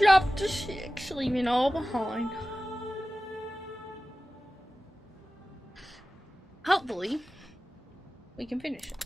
Chapter 6, leaving all behind. Hopefully, we can finish it.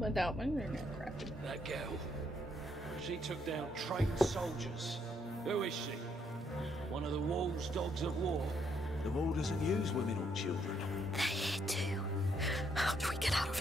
Without my internet crap. That girl. She took down trained soldiers. Who is she? One of the Wall's dogs of war. The wall doesn't use women or children. They're here too. How do we get out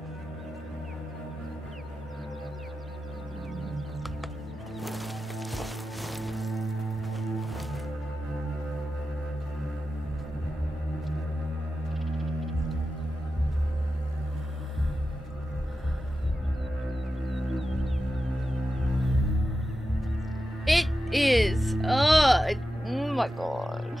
my god.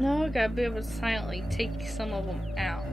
No, I gotta be able to silently take some of them out.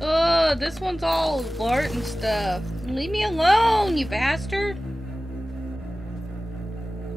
Ugh, this one's all art and stuff. Leave me alone, you bastard!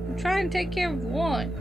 I'm trying to take care of one.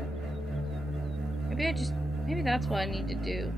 Maybe I just, maybe that's what I need to do.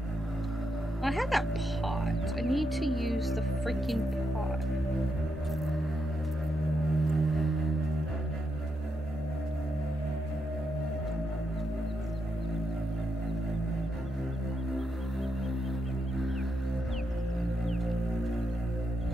I had that pot. I need to use the freaking pot.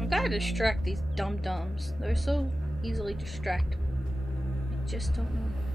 I gotta distract these dum dums. They're so easily distracted. I just don't know.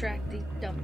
Distract these dum-dums.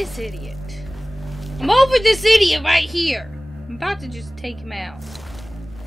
This idiot. I'm over this idiot right here. I'm about to just take him out.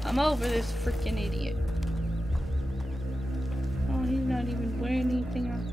I'm over this freaking idiot. Oh, he's not even wearing anything on.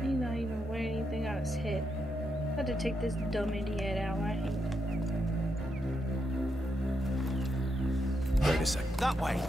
He's not even wearing anything on his head. I had to take this dumb idiot way.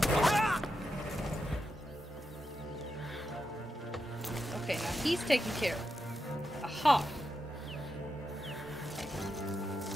Okay, now he's taken care of. Aha.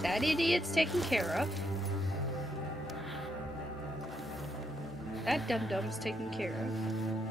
That idiot's taken care of. That dum dum's taken care of.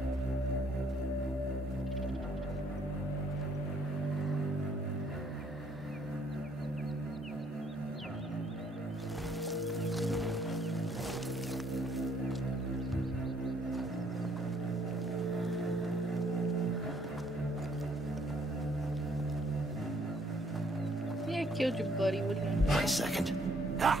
Killed your buddy. What are you gonna? Wait a second. Ah!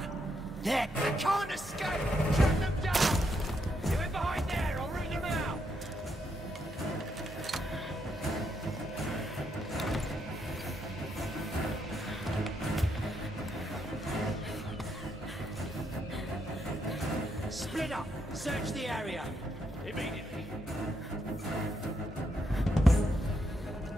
There! They can't escape!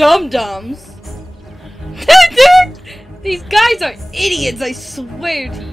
You dum dums! These guys are idiots, I swear to you.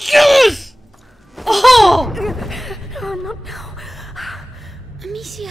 Yes! Oh! Oh, not now. Amicia.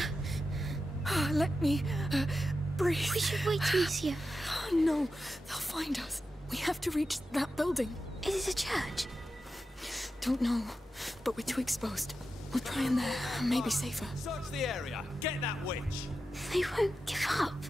Ah, let me uh, breathe. We should wait, Amicia. Oh, no, they'll find us. We have to reach that building. Is it a church? Don't know, but we're too exposed. We'll try in there. Maybe safer. Search the area. Get that witch. They won't give up.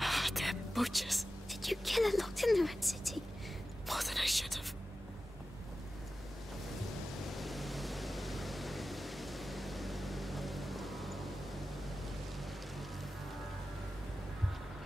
Ah, they're butchers. Did you kill her locked in the Red City? More than I should have.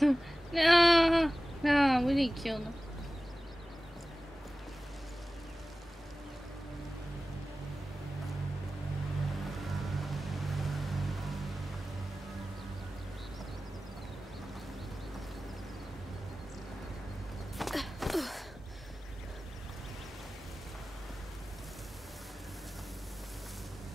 No, no, we to kill them.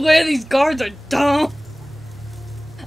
Swear these guards are dumb.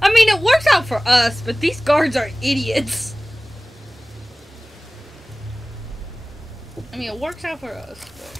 I mean, it works out for us, but these guards are idiots. I mean, it works out for us. But...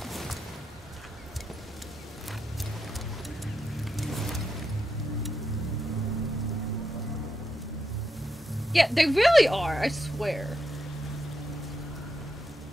Yeah, they really are, I swear.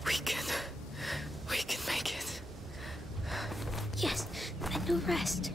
We can. We can make it. Yes, and no rest.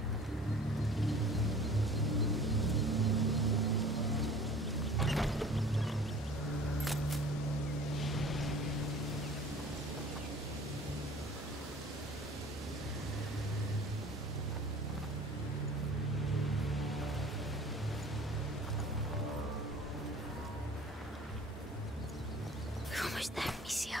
Almost there, Amicia.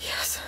Yes.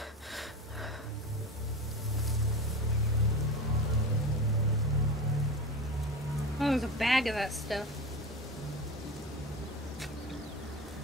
Oh, there's a bag of that stuff.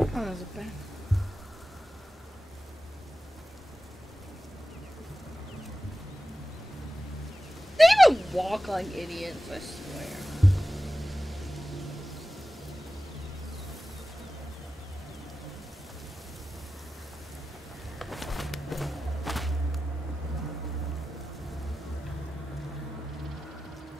Oh, there's a bag. They even walk like idiots,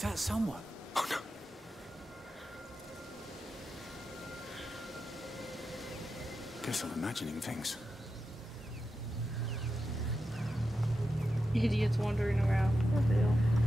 Is that someone? Oh no. Guess I'm imagining things. Idiots wandering around. For real. The hell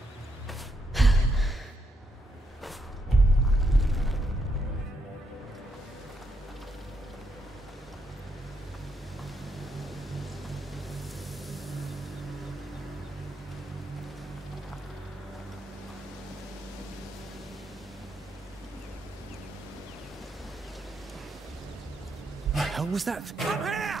was that? Come here!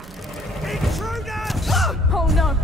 Intruders! Oh no.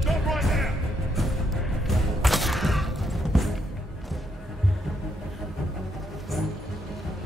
Stop right there!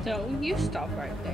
So you stop right there.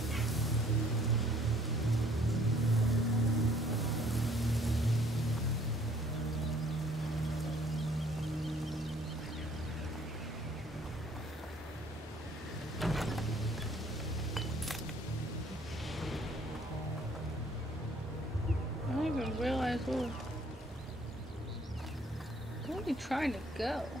Trying to go?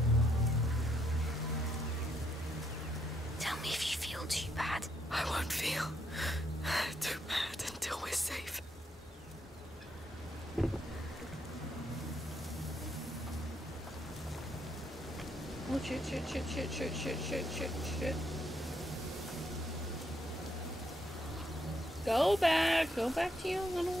Go back to your little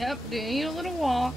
Yep, doing a little walk.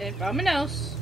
And vamonos.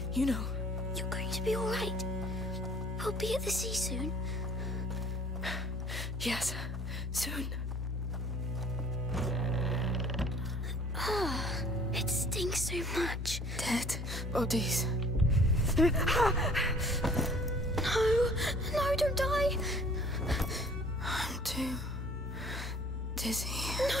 Dizzy. No,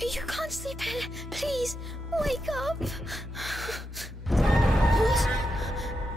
you can't sleep here. Please, wake up. What?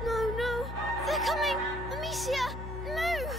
No, no, they're coming. Amicia, move.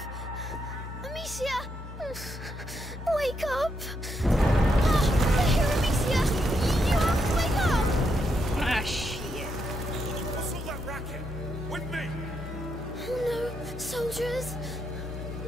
Amicia, wake up. Ah, they're here, Amicia. You have to wake up. Ah shit. What's all that racket? With me? Oh no, soldiers.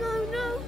No, no.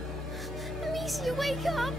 Amicia, wake up.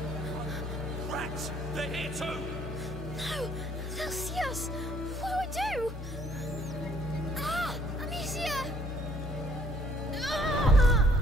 Rats! They're here too! No, they'll see us. What do I do? Ah, Amicia. Ah!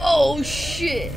Oh shit.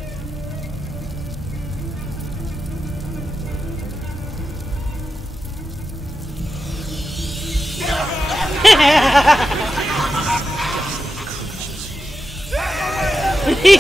Was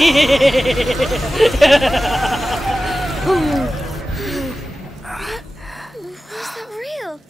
that real?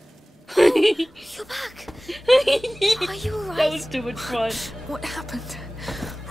You're back. Are you alright? that was too much fun. What happened?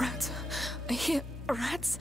Rats. I hear rats.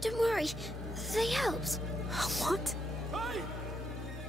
Don't worry. They helped. What? Hey!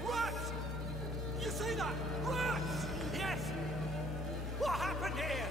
Rats! You see that? Rats! Yes! What happened here?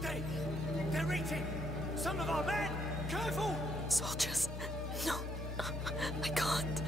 They... they're eating some of our men! Careful! Soldiers. No. I can't.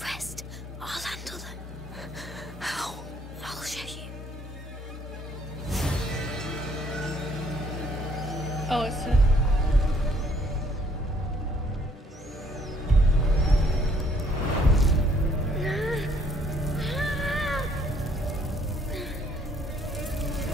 Rest. I'll handle them. How? I'll show you. Oh, it's a...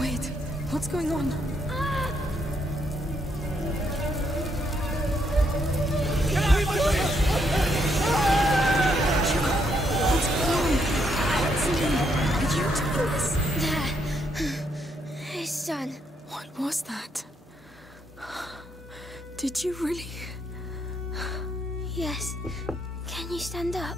Wait. What's going on?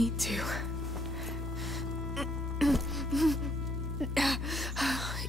Need to.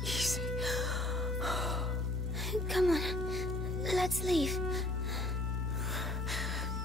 Easy. Come on. Let's leave.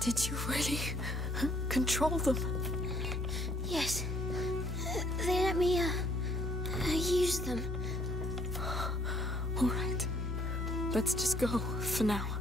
Did you really control them? Yes. They let me, uh, uh, use them. All right. Let's just go for now.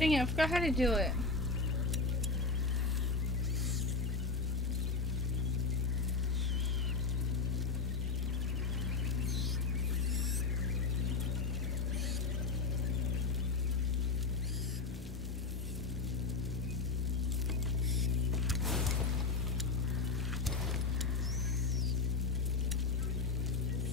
Dang it, I forgot how to do it.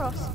Across.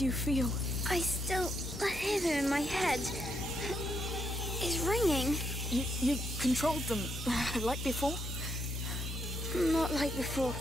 Do you feel? I still hear them in my head. It's ringing. You, you controlled them like before? Not like before.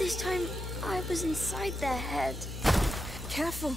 This time, I was inside their head. Careful.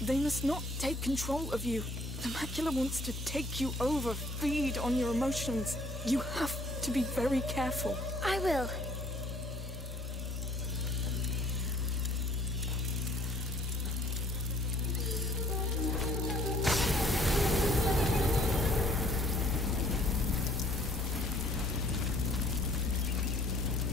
They must not take control of you. The macula wants to take you over, feed on your emotions. You have to be very careful. I will.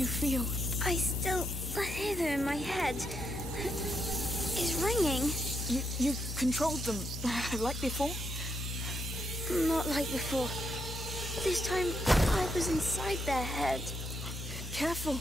You feel? I still hear them in my head. It's ringing. You you controlled them like before? Not like before. This time, I was inside their head. Careful.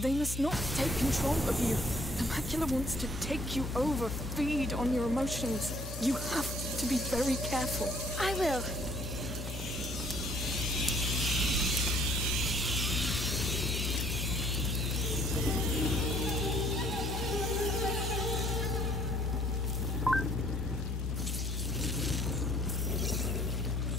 They must not take control of you. The macula wants to take you over, feed on your emotions. You have to be very careful. I will.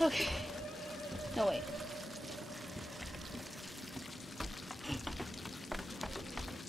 Okay. No, wait.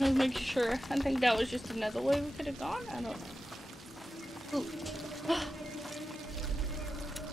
I was making sure. I think that was just another way we could have gone. I don't know. Ooh.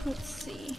Let's see.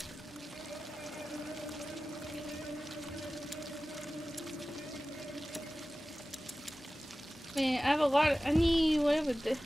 Man, I have a lot of, I need whatever this.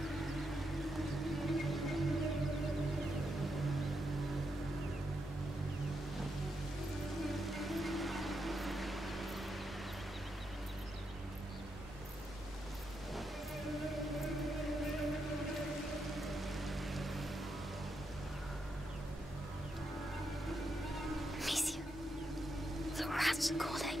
It's calling.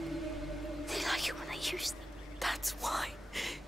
They like it when I use them. That's why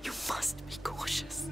you must be cautious.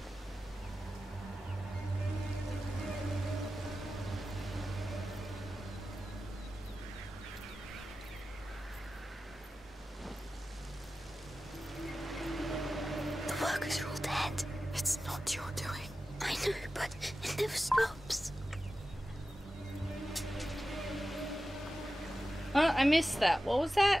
that? What was that?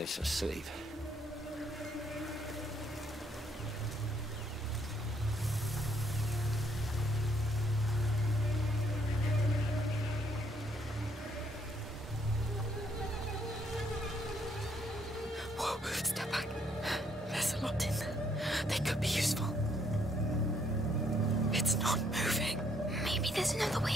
needs asleep.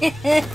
Yeah.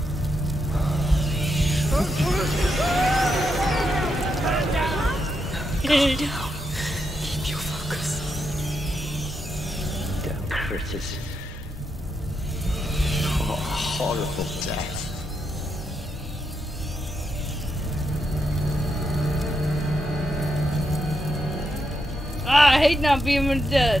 Ah, I hate not being dead.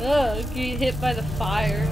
Ugh, get hit by the fire.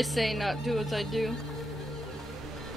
I say, not do as I do.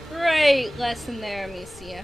Great lesson there, Amicia.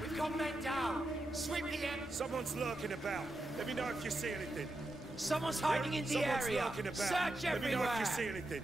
We've got men down. Sweep the end. Someone's lurking about. Let me know if you see anything. Someone's hiding in the Someone's area. lurking about. Search Let me know if you see anything.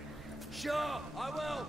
Sure, I will.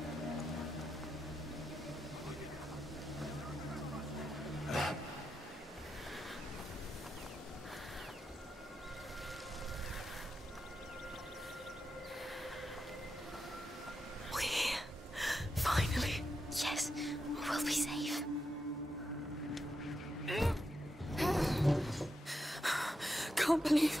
Believe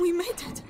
we made it.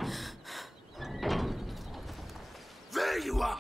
There you are.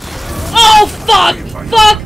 Oh fuck! Fuck!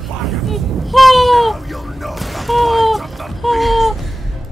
Oh! You'll know the Oh! plight of the Oh!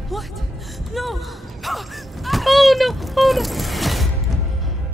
What? No. Oh no! Oh no!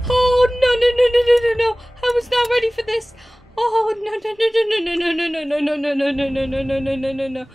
Oh no no no no no no no! I was not ready for this. Oh no no no no no no no no no no no no no no no no no no no!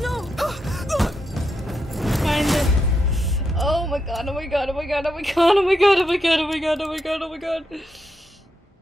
No. Find it. Oh my god! Oh my god! Oh my god! Oh my god! Oh my god! Oh my god! Oh my god! Oh my god! Oh my god!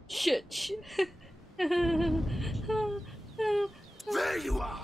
Shit! Shit! There you are.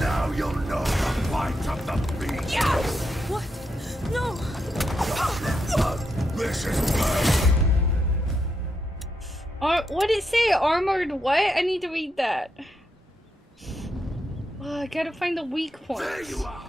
Now you'll know What? No. This is. Ar- what did it say? Armored what? I need to read that. Oh, I gotta find the weak point. There you are.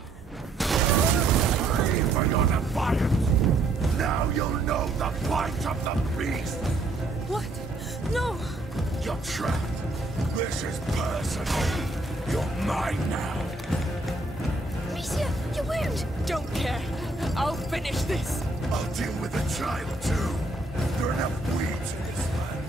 For your defiance. Now you'll know the plight of the beast. What? No. You're trapped. This is personal. You're mine now. Amicia, your wound! Don't care. I'll finish this. I'll deal with the child too. There are enough weeds in this land.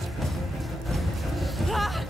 Ah!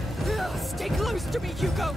Stay close to me, Hugo.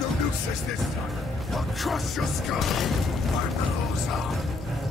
No nooses this time. I'll crush your skull. I'm the law's arm,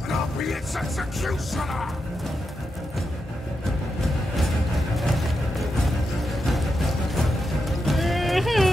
and I'll be its executioner. Mhm.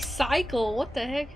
Recycle. What the heck?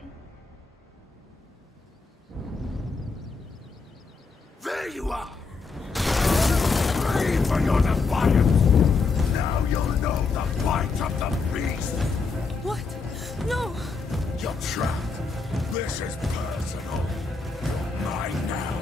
There you are! Brave for your defiance! Now you'll know the bite of the beast! What? No! You're trapped. This is personal. You're mine now.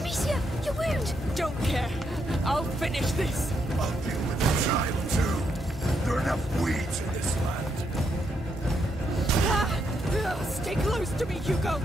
Amicia, your wound! Don't care. I'll finish this. I'll deal with the child too. There are enough weeds in Stay close to me, Hugo.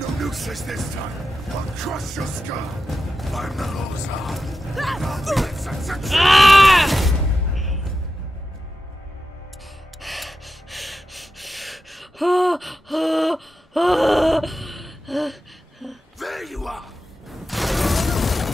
No nooses this time. I'll crush your skull. I'm the law's arm. And I'll be its executioner. Ah! There you are!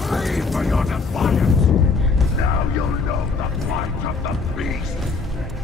Brave for your defiance! Now you'll know the bite of the beast!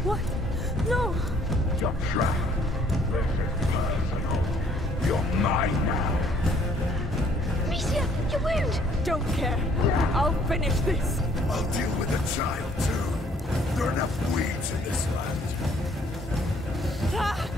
What? No! You're trapped. Mine now. Amicia, your wound! Don't care. I'll finish this. I'll deal with the child too. There are enough weeds in this land. Ah!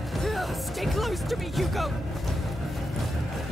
Stay close to me, Hugo.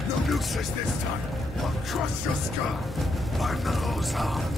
No nooses this time. I'll crush your skull. I'm the law's arm.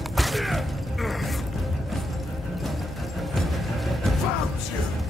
Found you. You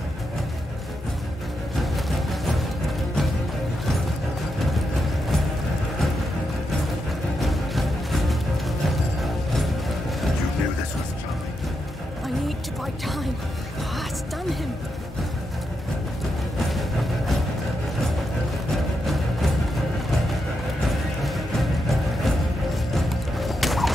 done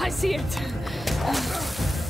I see it.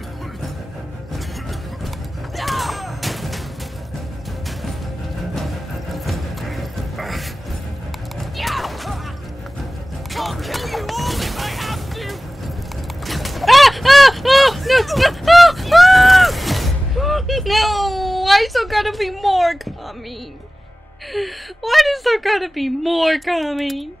gotta be more coming.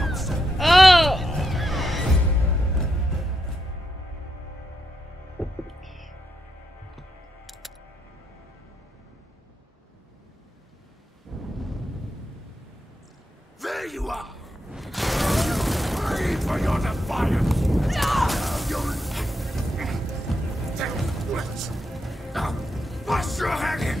Now, bust your!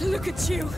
Look at you!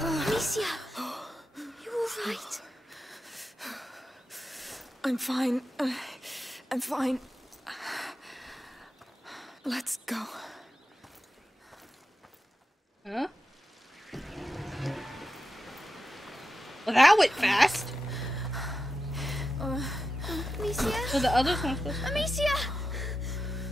Alicia, you all right? I'm fine. Uh, I'm fine. Let's go. Huh? Well, that went fast. Uh, Amicia? So the other one's. Amicia!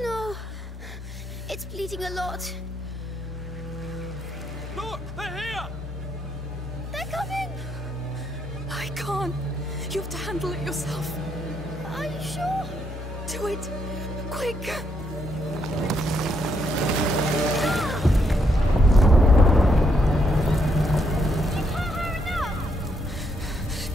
No. It's bleeding a lot. Look! They're here! They're coming! I can't. You have to handle it yourself. Are you sure? Do it. Quick!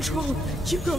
冲一个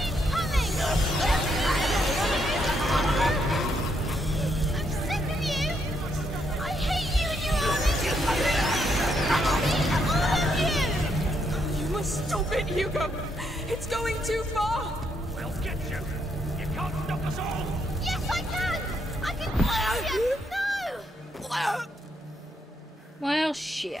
Well, shit.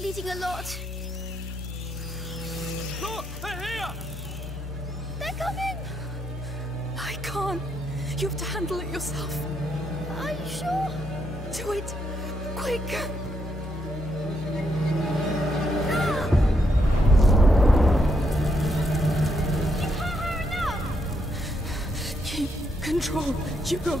tipo,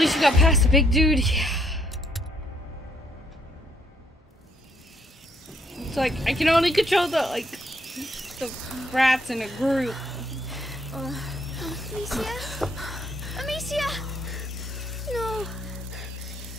least you got past the big dude. It's like, I can only control the, like, the rats in a group. Uh, Amicia? Amicia! No.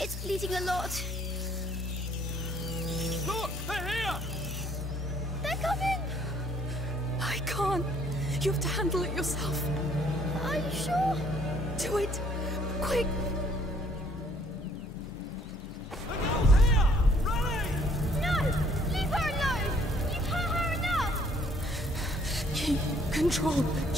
It's bleeding a lot. Look, they're here! They're coming! I can't. You have to handle it yourself. Are you sure? Do it. Quick,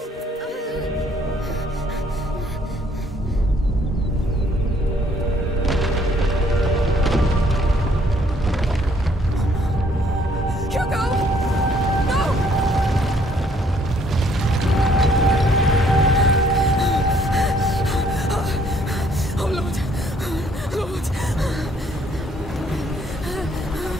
Thank you.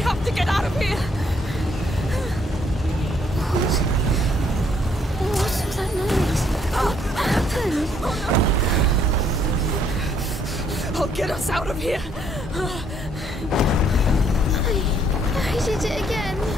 We have to get out of here! What? What was that noise? What happened? Oh, no. I'll get us out of here! I... I did it again!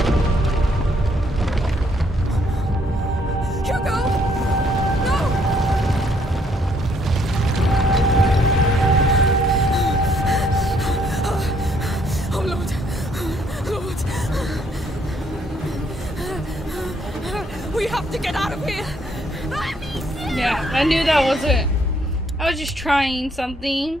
trying something.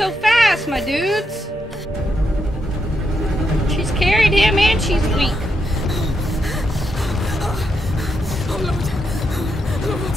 So fast, my dudes. She's carried him and she's weak. Oh, Lord. Lord.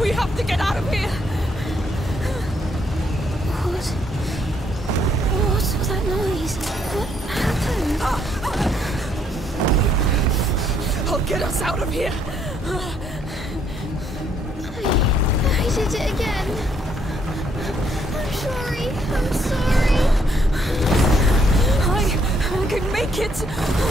We have to get out of here.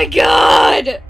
My god!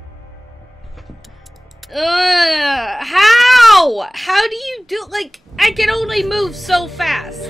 Uh, how? How do you do like I can only move so fast.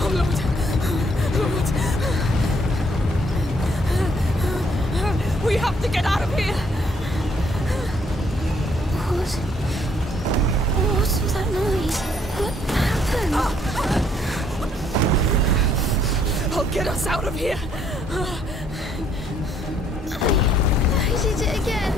Oh, Lord. Lord. We have to get out of here. I'll get us out of here. I, I did it again.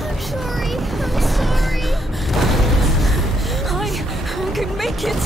I'm sorry. I'm sorry. I, can make it.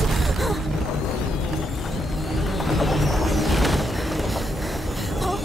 Oh,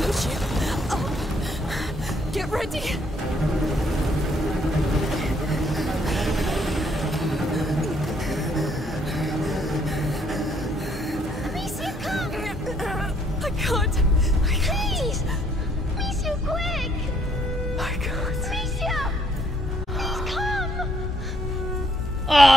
Lucio. Oh. Get ready.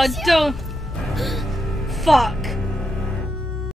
Oh, don't. Fuck.